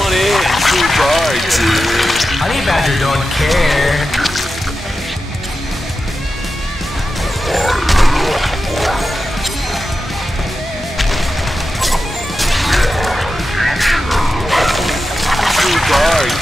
one in. Dude. Honey Badger don't care.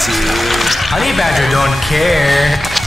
Dude. Honey Badger don't care.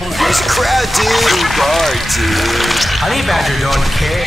There's a crowd, dude. Far, dude. Honey Badger don't care.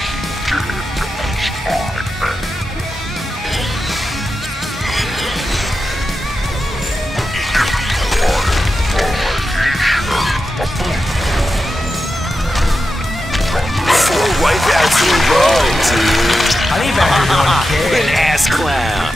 Four wipeouts in a row, dude. Honey Badger don't An ass clown.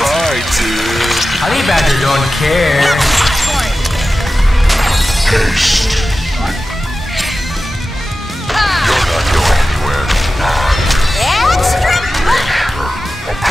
Ass. Too far, dude. Honey Badger don't care.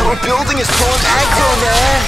Our building is pulling aggro, man.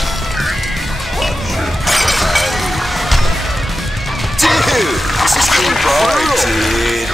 Dude, this is too far, dude.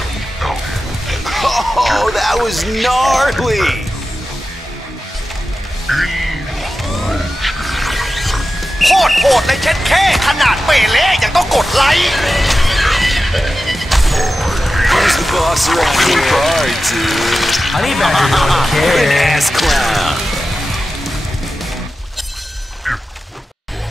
Oh, that was gnarly. โคตรโหดเลยเช็ดแค่ ขนาดเปเล่ยังต้องกดไลค์ Who's the boss around here? Too far, dude. Honey Badger don't An care. ass clown.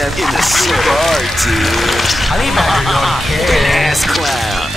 Them in the cigar, dude. Honey Badger don't An care. ass clown.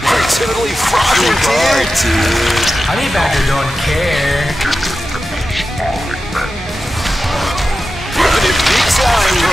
We're totally dude. Honey Badger don't care. It big time,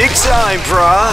big time, brah.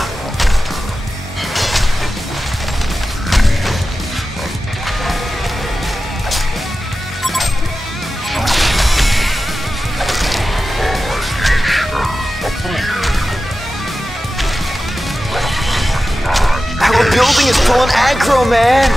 Our building is pulling aggro, man.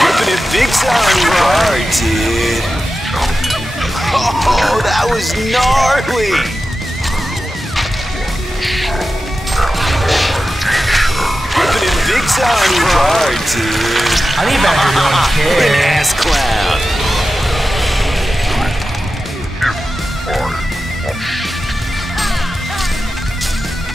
Ripping it big time, hard, dude. Oh, that was gnarly. Dude. Badger don't An care. ass clown.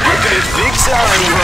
Ripping it big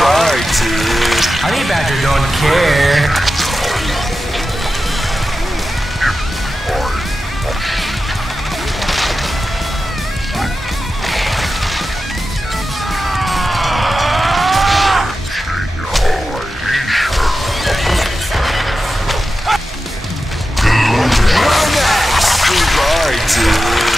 hard, dude. Honey Badger don't care.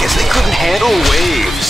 Guess they couldn't handle waves.